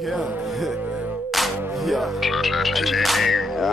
Yeah. yeah.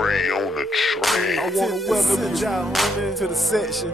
Ray on the train. I wanna welcome you to the section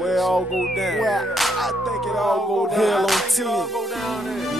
where it all go down. Where I think it all go down. Hell on 10.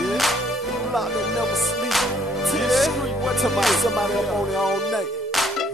Yeah. Block that never sleep. Yeah. Street, what to my somebody up on it all night.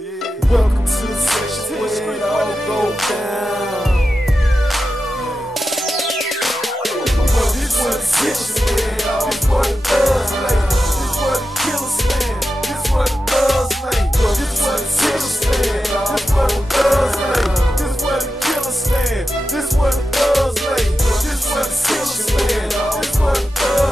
Yeah. Welcome to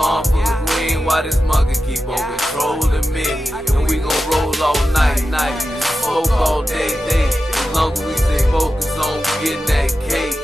18 with a bomb full of green. Why this mugger keep on controlling me? And we gon' roll all night, night. Smoke all day, day. As long as we stay focused on getting that cake.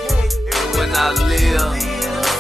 And when I live,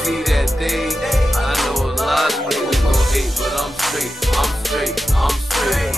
see that day. I know a lot of niggas gon' hate, but I'm straight, I'm straight, I'm straight.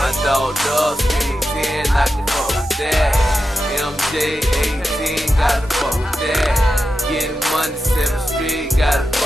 My dog does me 10, I can fuck with that. MJ 18, gotta fuck with that. Getting money, 7th Street, gotta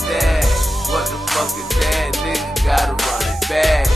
What the fuck is that? Nigga gotta run it back.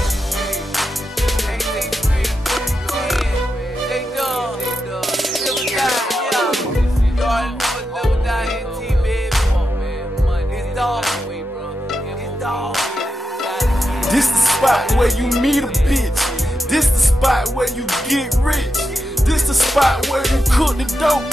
This the spot where you meet a bitch. This the spot where you get rich. This the spot where you cook the dope.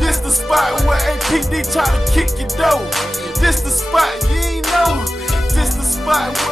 This the spot where APD try to kick your dough. This the spot you ain't know. This the spot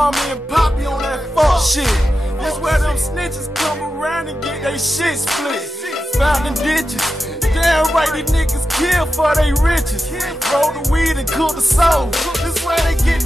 mommy and poppy on that fuck shit. That's where them snitches come around and get they shit split. Found in ditches. Damn right, these niggas kill for they riches. Roll the weed and cook the soul. This where they get